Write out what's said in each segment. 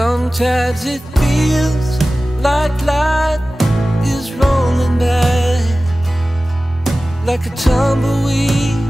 Sometimes it feels like life is rolling back like a tumbleweed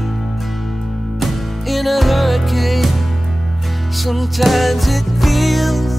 in a hurricane. Sometimes it feels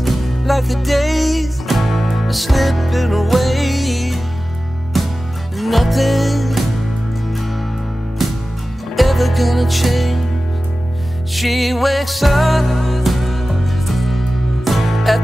like the days are slipping away. Nothing ever gonna change. She wakes up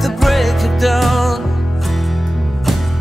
the break of dawn,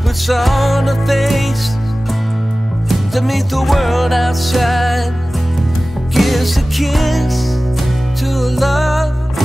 puts on a face to meet the world outside, gives a kiss to a love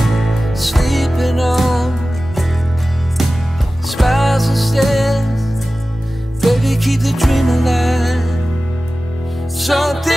sleeping on, smiles and says, "Baby, keep the dream alive." Something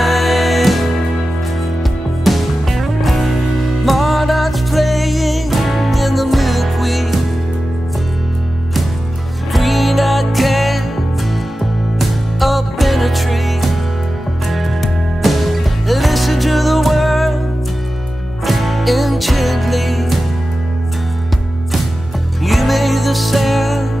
the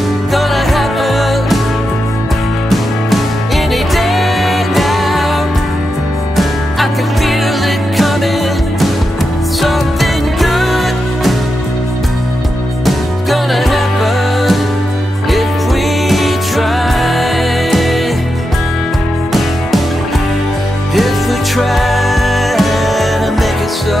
so.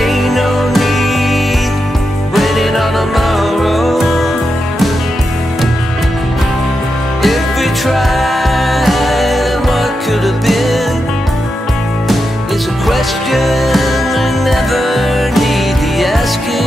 Ain't no need waiting on tomorrow. If we try, then what could have been is a question we never need the asking.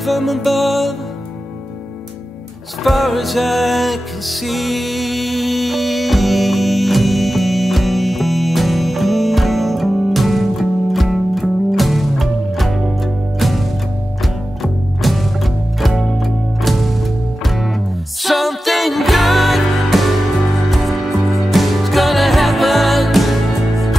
From above, as far as I can see.